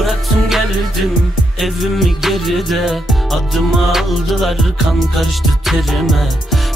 Bıraktım geldim evimi geride. Adımı aldılar kan karıştı terime.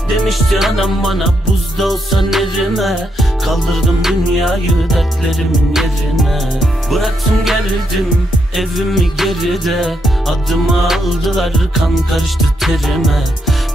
Demişti anam bana buzda olsan erime Kaldırdım dünyayı dertlerimin yerine. Bıraktım geldim evimi geride. Adımı aldılar kan karıştı terime.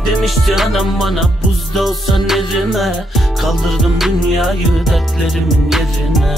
Demişti anam bana buzda olsan erime Kaldırdım dünyayı dertlerimin yerine.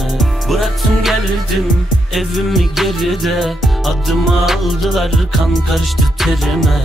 Bıraktım geldim evimi geride. Adımı aldılar kan karıştı terime.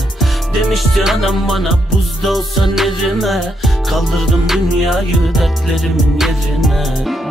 Demişti anam bana buzda olsan erime Kaldırdım dünyayı dertlerimin yerine.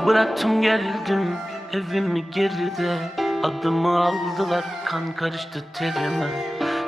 Bıraktım geldim evimi geride. Adımı aldılar kan karıştı terime.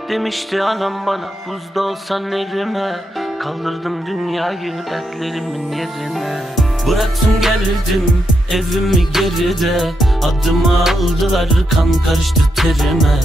Demişti anam bana buzda olsan erime Kaldırdım dünyayı dertlerimin yerine. Bıraktım geldim evimi geride. Adımı aldılar kan karıştı terime.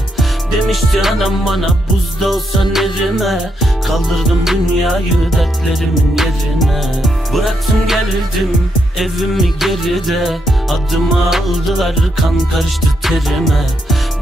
Demişti anam bana buzda olsan erime Kaldırdım dünyayı dertlerimin yerine. Bıraktım geldim evimi geride. Adımı aldılar kan karıştı terime.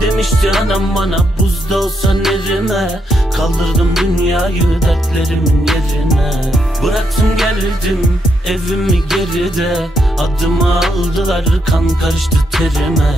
Demişti anam bana buzda olsan erime Kaldırdım dünyayı dertlerimin yerine. Bıraktım geldim evimi geride. Adımı aldılar kan karıştı terime.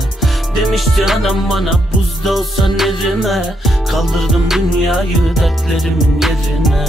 Demişti anam bana buzda olsan erime Kaldırdım dünyayı dertlerimin yerine.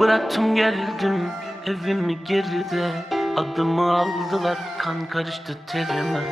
Bıraktım geldim evimi geride. Adımı aldılar kan karıştı terime.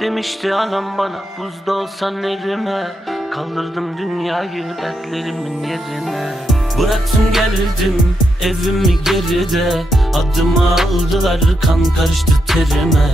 Demişti anam bana buzda olsan erime Kaldırdım dünyayı dertlerimin yerine. Bıraktım geldim evimi geride. Adımı aldılar kan karıştı terime.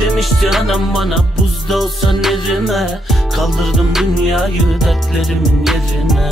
Demişti anam bana buzda olsan erime Kaldırdım dünyayı dertlerimin yerine.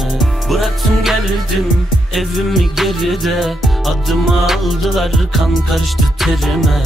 Bıraktım geldim evimi geride. Adımı aldılar kan karıştı terime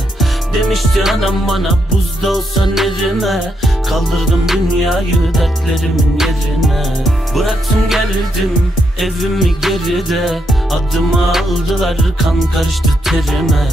Demişti anam bana buzda olsan erime Kaldırdım dünyayı dertlerimin yerine. Bıraktım geldim evimi geride. Adımı aldılar kan karıştı terime.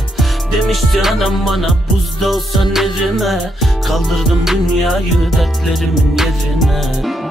Demişti anam bana buzda olsan erime Kaldırdım dünyayı dertlerimin yerine.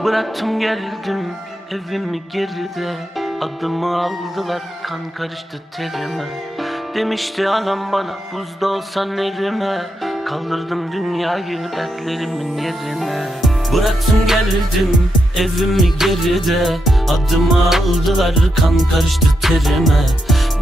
Bıraktım geldim evimi geride. Adımı aldılar kan karıştı terime Demişti anam bana buzda olsan erime Kaldırdım dünyayı dertlerimin yerine. Bıraktım geldim evimi geride Adımı aldılar kan karıştı terime.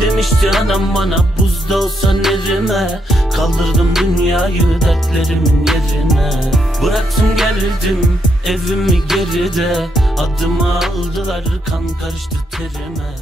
Demişti anam bana buzda olsan erime Kaldırdım dünyayı dertlerimin yerine. Bıraktım geldim evimi geride Adımı aldılar kan karıştı terime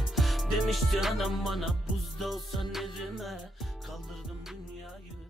Demişti anam bana. Buzda olsan erime Kaldırdım dünyayı